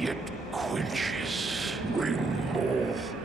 yet quenches. Bring more.